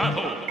battle.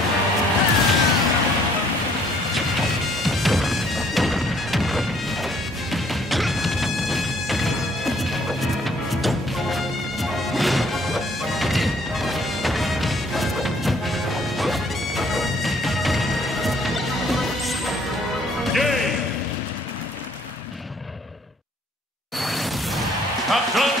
Captain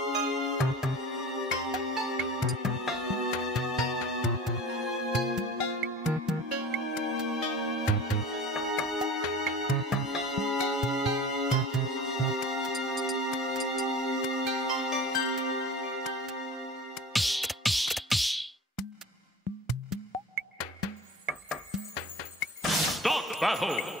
battle!